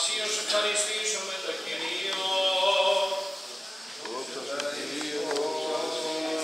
αξίως ευχαριστήσουμε το Κυρίο.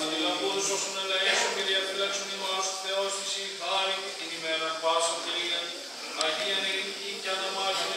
Αντιλαμβούς όσων ελαίσουν και διαφυλάξουν ημάς η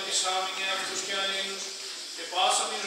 τις αυτούς και και πάσα τη